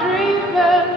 dream.